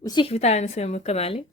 Усіх вітаю на своєму каналі.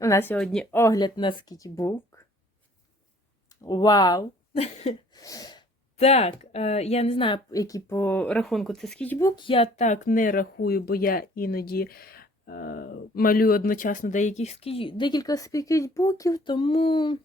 У нас сьогодні огляд на скетчбук. Вау! Так, е, я не знаю, який по рахунку це скетчбук. Я так не рахую, бо я іноді е, малюю одночасно декілька скетчбуків, тому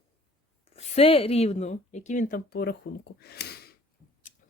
все рівно, який він там по рахунку.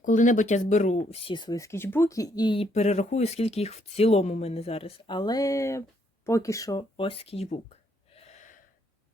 Коли-небудь я зберу всі свої скетчбуки і перерахую, скільки їх в цілому в мене зараз. Але поки що ось скетчбук.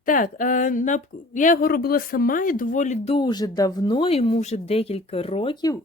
Так, е, я його робила сама і доволі дуже давно, йому вже декілька років,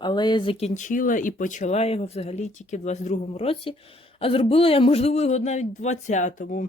але я закінчила і почала його взагалі тільки в 22-му році. А зробила я, можливо, його навіть в 20-му.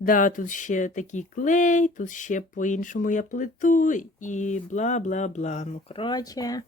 Да, тут ще такий клей, тут ще по-іншому я плиту і бла-бла-бла. Ну, коротше.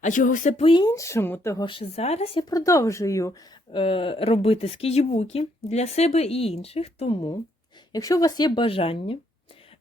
А чого все по-іншому? Того що зараз я продовжую е, робити скетчбуки для себе і інших. Тому, якщо у вас є бажання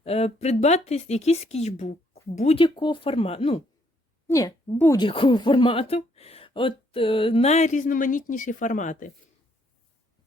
е, придбати якийсь скетчбук будь-якого формату, ну, ні, будь-якого формату, от е, найрізноманітніші формати.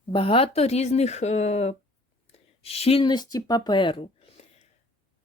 Багато різних е, щільності паперу.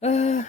Е,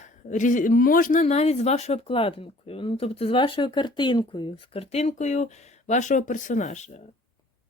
можна навіть з вашою обкладинкою, ну, тобто з вашою картинкою, з картинкою вашого персонажа,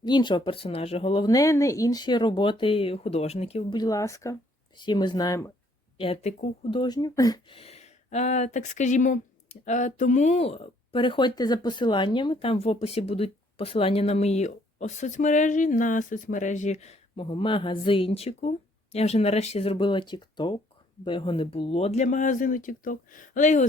іншого персонажа. Головне, не інші роботи художників, будь ласка. Всі ми знаємо етику художню, е, так скажімо. Е, тому переходьте за посиланнями, там в описі будуть посилання на мої соцмережі, на соцмережі мого магазинчику. Я вже нарешті зробила TikTok, бо його не було для магазину TikTok. Але я його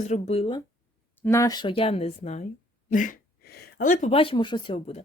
зробила. На що я не знаю. Але побачимо, що з цього буде.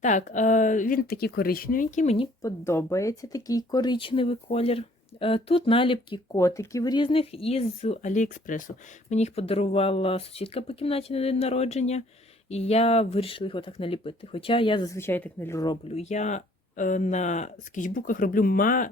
Так, е, він такий коричневенький, мені подобається такий коричневий колір. Е, Тут наліпки котиків різних із Аліекспресу. Мені їх подарувала сусідка по кімнаті на день народження, і я вирішила їх отак наліпити. Хоча я зазвичай так не роблю. Я е, на скетчбуках роблю ма...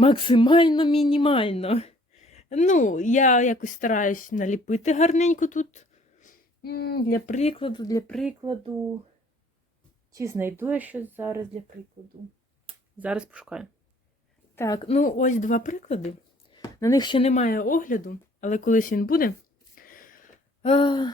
максимально мінімально. Ну, я якось стараюсь наліпити гарненько тут. Для прикладу, для прикладу. Чи знайду я щось зараз для прикладу? Зараз пошукаю. Так, ну ось два приклади. На них ще немає огляду, але колись він буде. Е,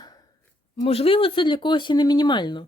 можливо, це для когось і не мінімально.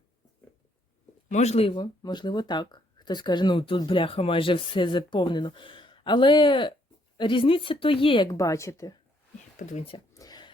Можливо, можливо, так. Хтось каже, ну тут бляха майже все заповнено. Але різниця то є, як бачите. Подивіться.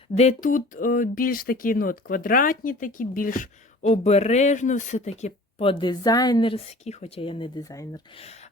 Де тут е, більш такі ну, от, квадратні, такі, більш обережно, все таке по-дизайнерськи, хоча я не дизайнер.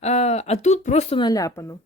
А, а тут просто наляпано.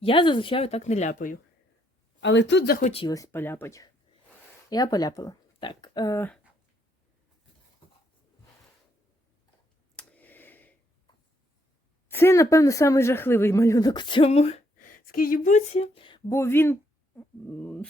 Я зазвичай так не ляпаю. Але тут захотілося поляпати. Я поляпала. Так. Е... Це, напевно, самий жахливий малюнок в цьому скетчбуці, бо він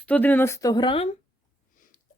190 грам,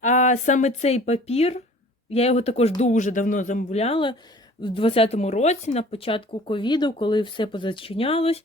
а саме цей папір, я його також дуже давно замовляла, в 20-му році, на початку ковіду, коли все позачинялось.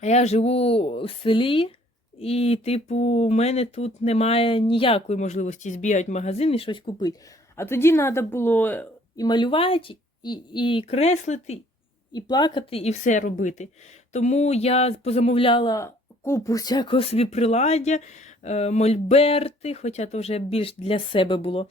А Я живу в селі, і, типу, у мене тут немає ніякої можливості збігати в магазин і щось купити. А тоді треба було і малювати, і, і креслити, і плакати, і все робити. Тому я позамовляла купу всякого собі приладдя, е, мольберти, хоча то вже більш для себе було.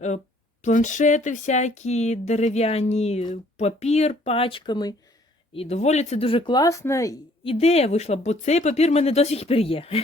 е, Планшети всякі дерев'яні, папір пачками. І доволі це дуже класна ідея вийшла, бо цей папір в мене до сих пір є.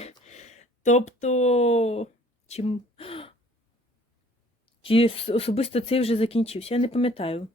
Тобто, чим... чи особисто цей вже закінчився, я не пам'ятаю.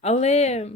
Але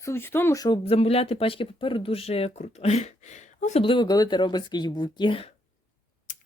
суть в тому, що замовляти пачки паперу дуже круто. Особливо, коли ти робиш скетчбуки.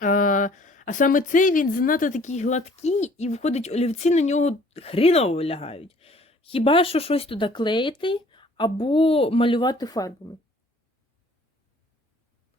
А, а саме цей він занадто такий гладкий, і виходить, олівці на нього хріново лягають. Хіба що щось туди клеїти або малювати фарбами.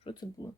Що це було?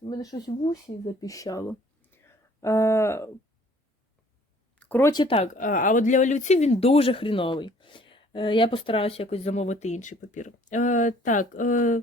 У мене щось в усі запіщало. Коротше так, а от для олівців він дуже хріновий. Е, я постараюся якось замовити інший папір. Е, так, е,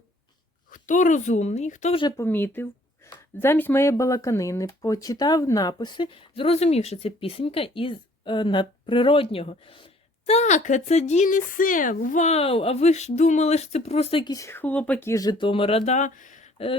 хто розумний, хто вже помітив, замість моєї балаканини почитав написи, зрозумів, що це пісенька із надприроднього. Так, це Дін і Сем. Вау! А ви ж думали, що це просто якісь хлопаки з Житомира, да?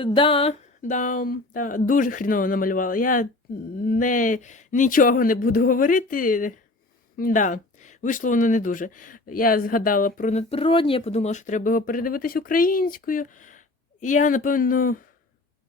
Да, да, да, дуже хріново намалювала. Я не, нічого не буду говорити. Да, вийшло воно не дуже. Я згадала про надприродні, я подумала, що треба його передивитись українською. І я, напевно,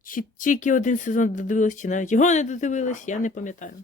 чи тільки один сезон додивилась, чи навіть його не додивилась, я не пам'ятаю.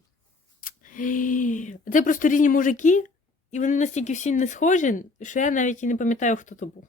Це просто різні мужики, і вони настільки всі не схожі, що я навіть і не пам'ятаю, хто то був.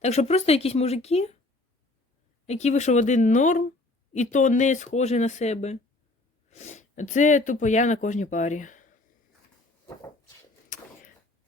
Так що просто якісь мужики, які вийшов один норм, і то не схожі на себе. Це тупо я на кожній парі.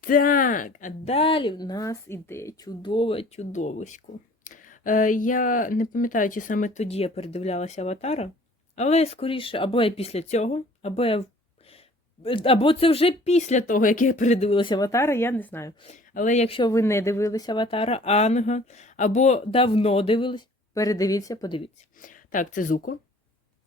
Так, а далі в нас іде чудове чудовисько. Е, я не пам'ятаю, чи саме тоді я передивлялася аватара, але скоріше, або я після цього, або я. Або це вже після того, як я передивилася аватара, я не знаю. Але якщо ви не дивилися аватара, Анга, або давно дивились, передивіться, подивіться. Так, це Зуко.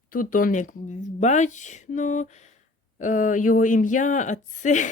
Тут он, як бачно, е, його ім'я, а це,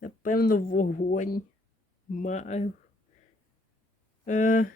напевно, вогонь. Ма... Е...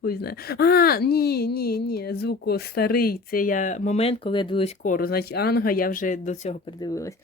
Хуй знає. А, ні, ні, ні. Звуко старий. Це я момент, коли я дивилась кору. Значить, Анга я вже до цього придивилась.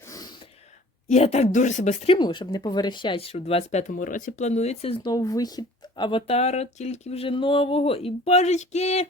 Я так дуже себе стримую, щоб не поверещати, що в 25-му році планується знову вихід аватара, тільки вже нового. І божечки!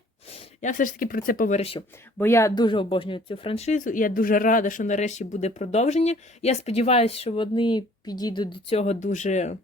Я все ж таки про це поверещу. Бо я дуже обожнюю цю франшизу, і я дуже рада, що нарешті буде продовження. Я сподіваюся, що вони підійдуть до цього дуже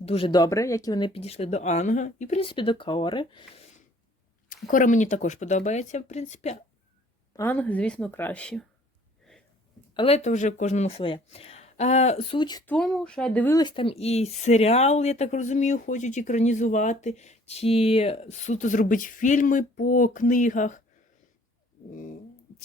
дуже добре, як і вони підійшли до Анга, і, в принципі, до Каори. Кора мені також подобається, в принципі. Анг, звісно, краще. Але це вже кожному своє. А, суть в тому, що я дивилась там і серіал, я так розумію, хочуть екранізувати, чи суто зробити фільми по книгах.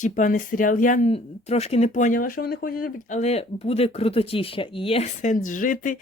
Типа не серіал. Я трошки не поняла, що вони хочуть зробити, але буде крутотіща. І є сенс жити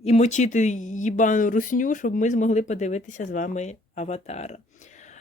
і мочити їбану русню, щоб ми змогли подивитися з вами аватара.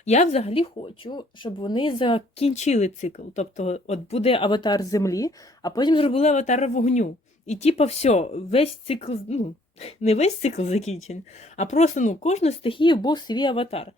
Я взагалі хочу, щоб вони закінчили цикл. Тобто, от буде аватар землі, а потім зробили аватар вогню. І типа все, весь цикл, ну, не весь цикл закінчений, а просто ну, кожна стихія був свій аватар.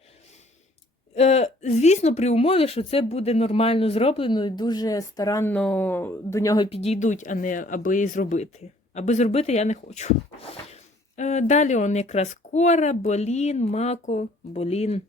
Е, звісно, при умові, що це буде нормально зроблено і дуже старанно до нього підійдуть, а не аби зробити. Аби зробити я не хочу. Е, далі он якраз Кора, Болін, Мако, Болін.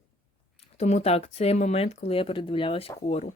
Тому так, це момент, коли я передивлялась кору.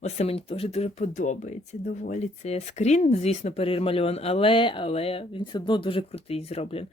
Ось це мені теж дуже подобається доволі. Це скрін, звісно, перемальований, але, але він все одно дуже крутий зроблен.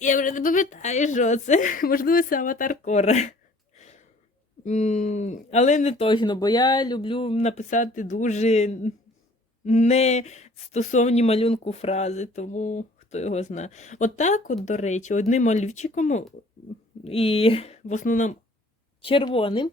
Я вже не пам'ятаю, що це. Можливо, це аватар Кора. Але не точно, бо я люблю написати дуже не стосовні малюнку фрази, тому хто його знає. Отак, от, до речі, одним олівчиком і в основному червоним.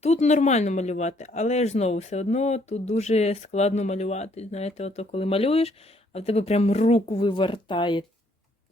Тут нормально малювати, але ж знову все одно тут дуже складно малювати. Знаєте, ото коли малюєш, а в тебе прям руку вивертає.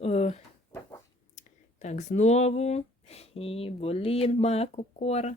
Е, так, знову. І болін, мако, кора.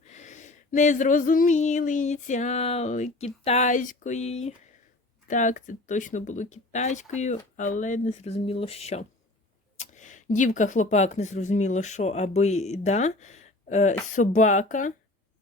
Незрозумілі ініціали китайської. Так, це точно було китайською, але не зрозуміло що. Дівка, хлопак, не зрозуміло що, аби да. Е, собака.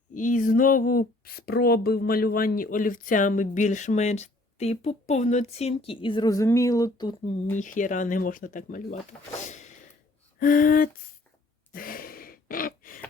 І знову спроби в малюванні олівцями більш-менш типу повноцінки, і зрозуміло, тут ніхіра не можна так малювати.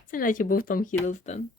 Це наче був Том Хіддлстон.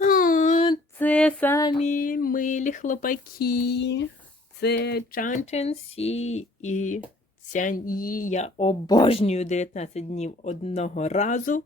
А, Це самі милі хлопаки. Це Чан Чен Сі і Цянь Ї. Я обожнюю 19 днів одного разу.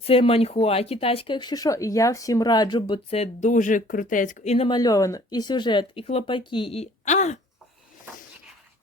Це маньхуа китайська, якщо що, і я всім раджу, бо це дуже крутецько. І намальовано, і сюжет, і хлопаки, і. А!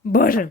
Боже!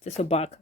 Це собака.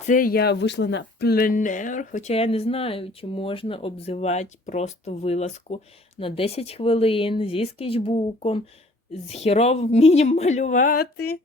Це я вийшла на пленер, хоча я не знаю, чи можна обзивати просто вилазку на 10 хвилин зі скетчбуком, з хіровим вмінням малювати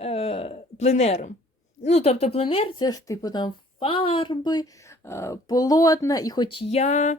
е, пленером. Ну, тобто, пленер це ж типу там фарби, е, полотна, і хоч я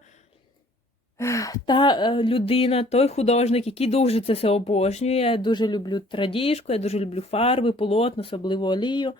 та е, людина, той художник, який дуже це все обожнює. Я дуже люблю традіжку, я дуже люблю фарби, полотна, особливо олію.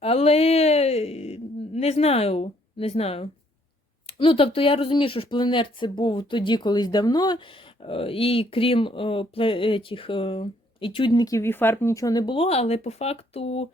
Але е, не знаю, не знаю. Ну, тобто, я розумію, що ж пленер це був тоді колись давно, е, і крім е, етіх, е, етюдників і фарб нічого не було, але по факту,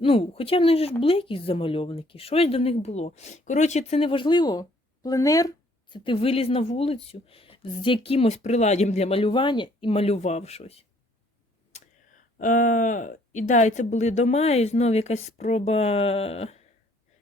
ну, хоча в них ж були якісь замальовники, щось до них було. Коротше, це не важливо. Пленер це ти виліз на вулицю з якимось приладдям для малювання і малював щось. Е, і да, це були дома, і знов якась спроба.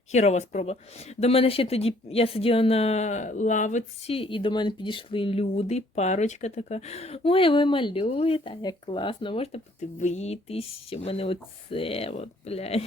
Хірова спроба. До мене ще тоді я сиділа на лавочці, і до мене підійшли люди, парочка така. Ой, ви малюєте, як класно, можете подивитись, у мене оце, от, бля.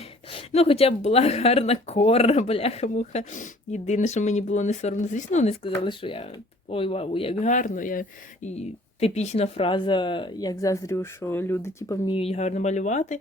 Ну, хоча б була гарна кора, бляха-муха. Єдине, що мені було не соромно. Звісно, вони сказали, що я ой, вау, як гарно. Я... І типічна фраза, як заздрю, що люди типу, вміють гарно малювати.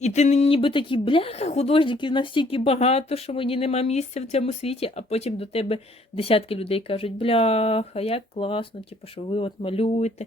І ти ніби такий, бляха, художників настільки багато, що мені нема місця в цьому світі, а потім до тебе десятки людей кажуть, бляха, як класно, типу, що ви от малюєте,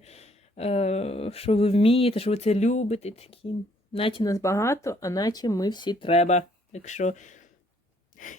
е, що ви вмієте, що ви це любите. Такі, наче нас багато, а наче ми всі треба. Так що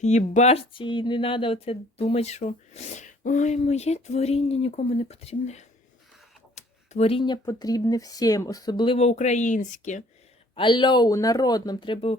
їбашці, і не треба оце думати, що ой, моє творіння нікому не потрібне. Творіння потрібне всім, особливо українське. Алло, народ, нам треба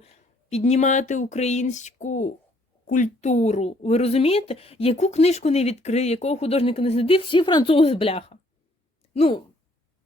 піднімати українську культуру. Ви розумієте? Яку книжку не відкрив, якого художника не знайди, всі французи, бляха. Ну,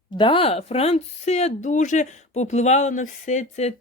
да, Франція дуже повпливала на все це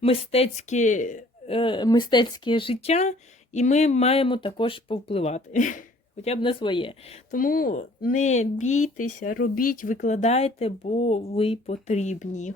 мистецьке, е, мистецьке життя, і ми маємо також повпливати. Хоча б на своє. Тому не бійтеся, робіть, викладайте, бо ви потрібні.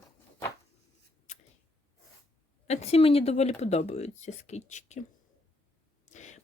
А ці мені доволі подобаються скетчики.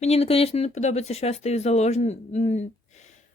Мені, звісно, не подобається, що я стою залож...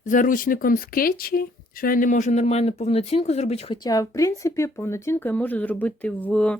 заручником скетчі, що я не можу нормально повноцінку зробити, хоча, в принципі, повноцінку я можу зробити в...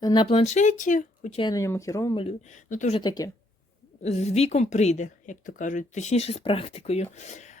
на планшеті, хоча я на ньому хірово малюю. Ну, то вже таке. З віком прийде, як то кажуть, точніше з практикою.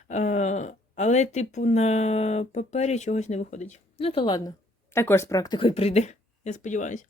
А, але, типу, на папері чогось не виходить. Ну, то ладно. Також з практикою прийде, я сподіваюся.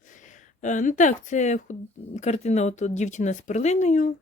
Е, ну так, це картина от, от дівчина з перлиною.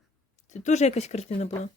Це теж якась картина була.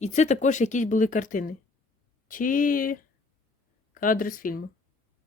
І це також якісь були картини. Чи кадри з фільму.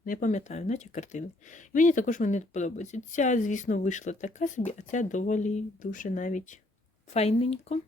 Не пам'ятаю, наче картини. І мені також вони подобаються. Ця, звісно, вийшла така собі, а ця доволі дуже навіть файненько.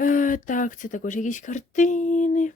Е, так, це також якісь картини.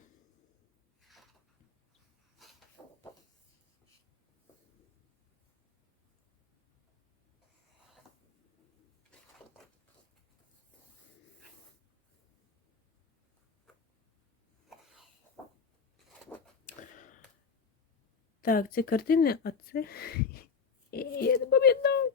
Так, це картини, а це. Я не пам'ятаю.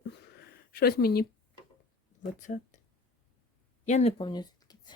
Щось мені 20. Я не пам'ятаю, звідки це.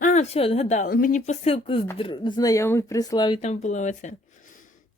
А, все, згадала. Мені посилку з знайомий прислав, і там було оце.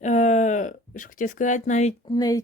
Е, що хотів сказати, навіть не,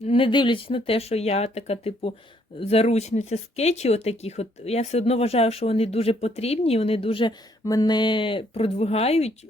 не дивлячись на те, що я така, типу, заручниця скетчів отаких, от, я все одно вважаю, що вони дуже потрібні, вони дуже мене продвигають,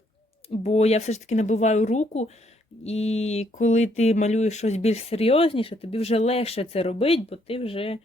бо я все ж таки набиваю руку. І коли ти малюєш щось більш серйозніше, тобі вже легше це робити, бо ти вже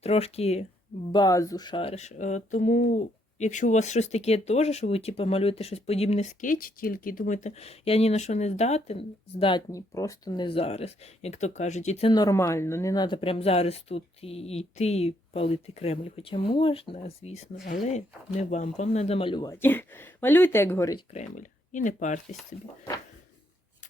трошки базу шариш. Е, Тому, якщо у вас щось таке теж, що ви типу, малюєте щось подібне скетч, тільки думаєте, я ні на що не здатен, здатні, просто не зараз, як то кажуть. І це нормально. Не треба прямо зараз тут і- йти і палити Кремль. Хоча можна, звісно, але не вам, вам треба малювати. Малюйте, як горить Кремль, і не партесь собі.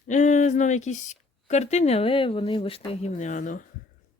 Е, Знову якісь картини, але вони вийшли гівняно.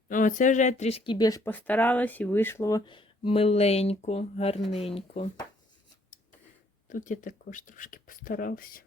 О, це вже трішки більш постаралась і вийшло миленько, гарненько. Тут я також трошки постаралась.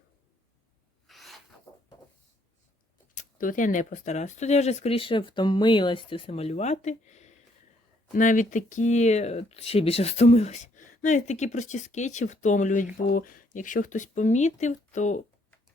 Тут я не постаралась. Тут я вже скоріше втомилась це все малювати. Навіть такі, тут ще більше втомилась. Навіть такі прості скетчі втомлюють, бо якщо хтось помітив, то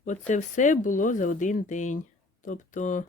оце все було за один день. Тобто.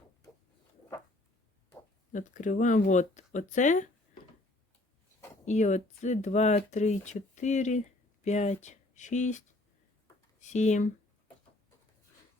Відкриваємо. От, оце І оце 2, 3, 4, 5, 6, 7,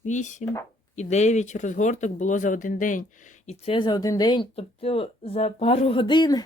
8 і 9 розгорток було за один день. І це за один день, тобто за пару годин.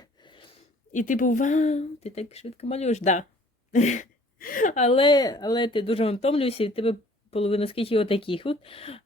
І типу, вау, ти так швидко малюєш, да. але, але ти дуже втомлюєшся, і тебе половина скільки отаких. От.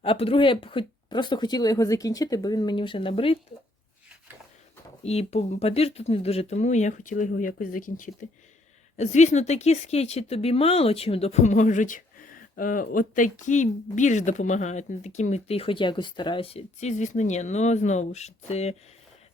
А по-друге, я просто хотіла його закінчити, бо він мені вже набрид. І папір тут не дуже, тому я хотіла його якось закінчити. Звісно, такі скетчі тобі мало чим допоможуть. Е, От такі більш допомагають, над такими ти хоч якось старайся. Ці, звісно, ні. Ну знову ж, це,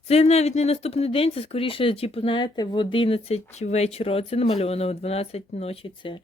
це навіть не наступний день, це скоріше, типу, знаєте, в 11 вечора, це намальовано в 12 ночі. Це.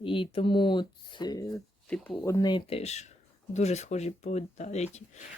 І тому це, типу, одне і те ж. Дуже схожі по.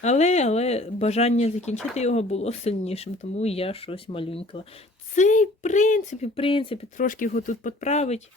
Але, але бажання закінчити його було сильнішим, тому я щось малюнькала. Цей, в принципі, в принципі, трошки його тут підправить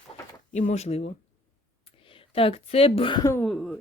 і можливо. Так, це був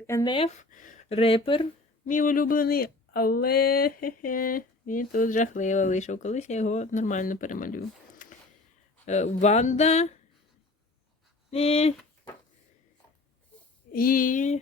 НФ, репер, мій улюблений, але хе-хе, він тут жахливо вийшов. Колись я його нормально перемалюю. Е, Ванда. І, і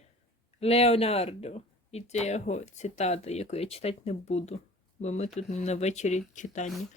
Леонардо. І це його цитата, яку я читати не буду, бо ми тут на вечері читання.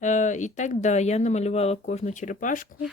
Е, і так, да, я намалювала кожну черепашку.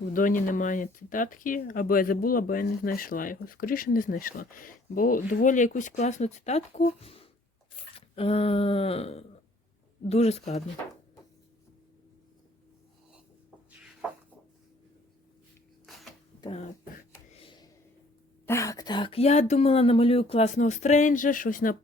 В доні немає цитатки, або я забула, або я не знайшла його. Скоріше не знайшла. Бо доволі якусь класну цитатку дуже складно. Так. Так, так. Я думала, намалюю класного стренджа, щось на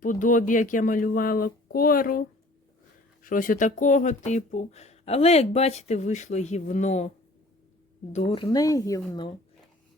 подобі, як я малювала кору, щось отакого типу. Але, як бачите, вийшло гівно. Дурне гівно.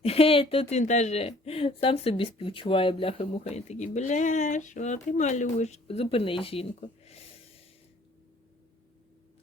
Тут він даже сам собі співчуває, бляха муха. Він такий, бля, що ти малюєш? Зупини жінку.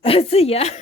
А це я.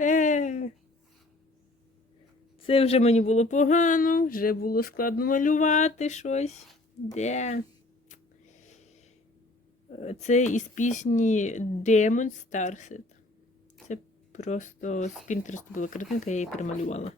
Е. Це вже мені було погано, вже було складно малювати щось. Де? Це із пісні Demon Starset. Це просто з Pinterest була картинка, я її перемалювала.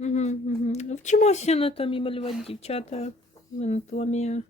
Угу, угу. Вчимося анатомії малювати, дівчата. Анатомія.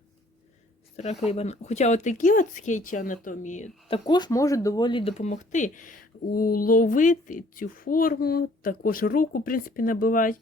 Страхливана. Хоча от такі от скетчі анатомії також можуть доволі допомогти уловити цю форму, також руку, в принципі, набивати.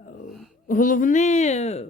Е, Головне,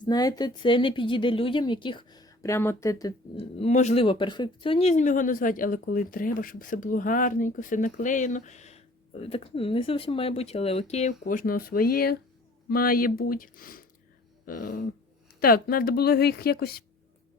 знаєте, це не підійде людям, яких прямо те, те, можливо, перфекціонізм його назвати, але коли треба, щоб все було гарненько, все наклеєно. Так ну, не зовсім має бути, але окей, у кожного своє має бути. Е, Так, треба було їх якось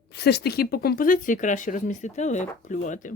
все ж таки по композиції краще розмістити, але плювати.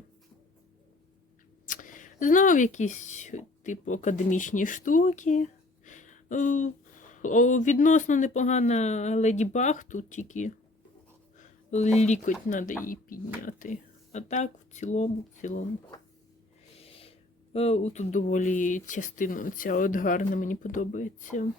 Знову якісь, типу, академічні штуки. Е, Відносно непогана Леді Баг, тут тільки лікоть треба її підняти. А так, в цілому, в цілому. Е, Тут доволі частина ця от гарна, мені подобається.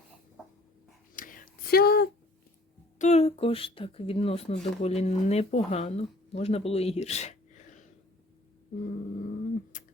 Ця також так відносно доволі непогано. Можна було і гірше.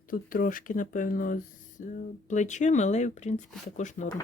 Тут трошки, напевно, з е, плечем, але, в принципі, також норм.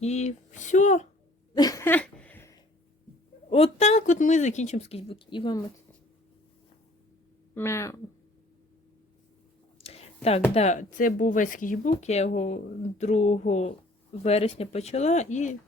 І все. Отак от ми закінчимо скетчбук. І вам. Мяу. Так, да, це був весь скетчбук, я його 2 вересня почала і.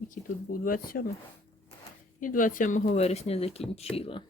Який тут був 27? І 27 вересня закінчила.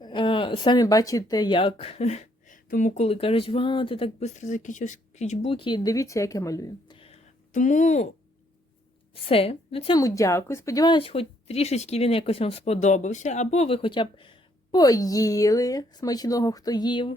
Е, Самі бачите, як. Тому, коли кажуть, вау, ти так швидко закінчив скетчбуки, дивіться, як я малюю. Тому все. На цьому дякую. Сподіваюсь, хоч трішечки він якось вам сподобався, або ви хоча б поїли смачного, хто їв,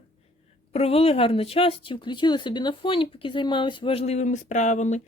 провели гарно час, чи включили собі на фоні, поки займалися важливими справами.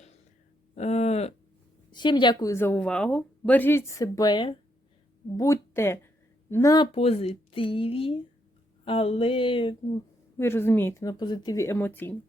Е, Всім дякую за увагу. Бережіть себе, будьте на позитиві, але, ну, ви розумієте, на позитиві емоційно.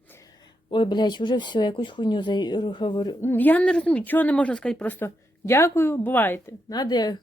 Ой, блядь, вже все, якусь хуйню говорю. Я не розумію, чого не можна сказати просто дякую, бувайте. Надо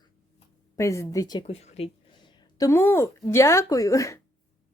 пиздить якусь хрінь. Тому дякую.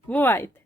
Бувайте!